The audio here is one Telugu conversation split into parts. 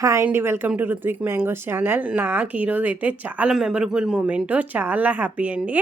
హాయ్ అండి welcome to Ruthvik mangoes channel. నాకు ఈరోజు అయితే చాలా మెమరబుల్ మూమెంట్ చాలా హ్యాపీ అండి.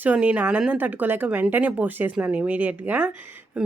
సో నేను ఆనందం తట్టుకోలేక వెంటనే పోస్ట్ చేసినాను ఇమీడియట్గా.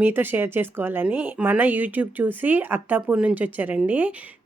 మీతో షేర్ చేసుకోవాలని. మన యూట్యూబ్ చూసి అత్తాపూర్ నుంచి వచ్చారండి.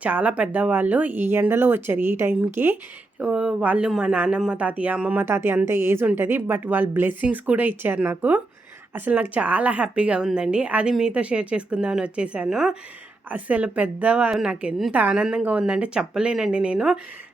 చాలా పెద్దవాళ్ళు ఈ ఎండలో వచ్చారు ఈ టైంకి. వాళ్ళు మా నాన్నమ్మ తాతయ్య అమ్మమ్మ తాతయ్య అంత ఏజ్ ఉంటుంది బట్ వాళ్ళు బ్లెస్సింగ్స్ కూడా ఇచ్చారు నాకు. అసలు నాకు చాలా హ్యాపీగా ఉందండి. అది మీతో షేర్ చేసుకుందామని వచ్చేసాను. అసలు పెద్దవారు నాకు ఎంత ఆనందంగా ఉందంటే చెప్పలేనండి నేను.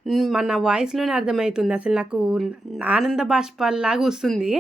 మ్, మన వాయిస్లోనే అర్థమవుతుంది. అసలు నాకు ఆనంద బాష్పాలలాగా వస్తుంది.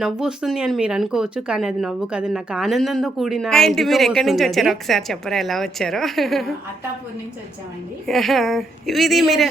నవ్వు వస్తుంది అని మీరు అనుకోవచ్చు కానీ అది నవ్వు కాదు. నాకు ఆనందంతో కూడిన మీరు ఎక్కడి నుంచి వచ్చారు. ఒకసారి చెప్పరా ఎలా వచ్చారో? అత్తాపూర్ నుంచి వచ్చామండి. ఇది మీరు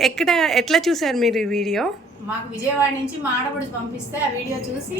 ఎక్కడ ఎట్లా చూసారు మీరు ఈ వీడియో? మాకు విజయవాడ నుంచి మా ఆడపడుచు పంపిస్తే ఆ వీడియో చూసి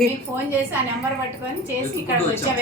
మీకు ఫోన్ చేసి ఆ నెంబర్ పట్టుకొని చేసి ఇక్కడ వచ్చా.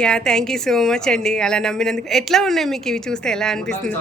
Yeah thank you so much అండి. అలా నమ్మినందుకు. ఎట్లా ఉన్నాయి మీకు ఇవి చూస్తే ఎలా అనిపిస్తుంది?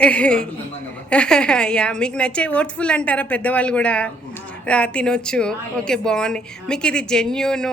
యా మీకు నచ్చే ఓట్ఫుల్ అంటారా పెద్దవాళ్ళు కూడా? తినొచ్చు. ఓకే బాగున్నాయి మీకు ఇది జెన్యూన్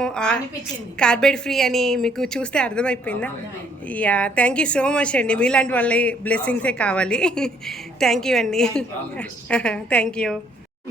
కార్బైడ్ ఫ్రీ అని మీకు చూస్తే అర్థమైపోయిందా? Yeah thank you so much అండి. మీలాంటి వాళ్ళ బ్లెస్సింగ్సే కావాలి. థ్యాంక్ యూ అండి. థ్యాంక్ యూ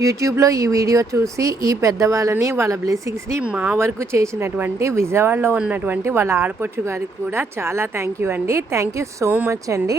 యూట్యూబ్లో ఈ వీడియో చూసి ఈ పెద్దవాళ్ళని వాళ్ళ బ్లెస్సింగ్స్ని మా వరకు చేసినటువంటి విజయవాడలో ఉన్నటువంటి వాళ్ళ ఆడపడుచు గారికి కూడా చాలా థ్యాంక్ యూ అండి. థ్యాంక్ యూ సో మచ్ అండి.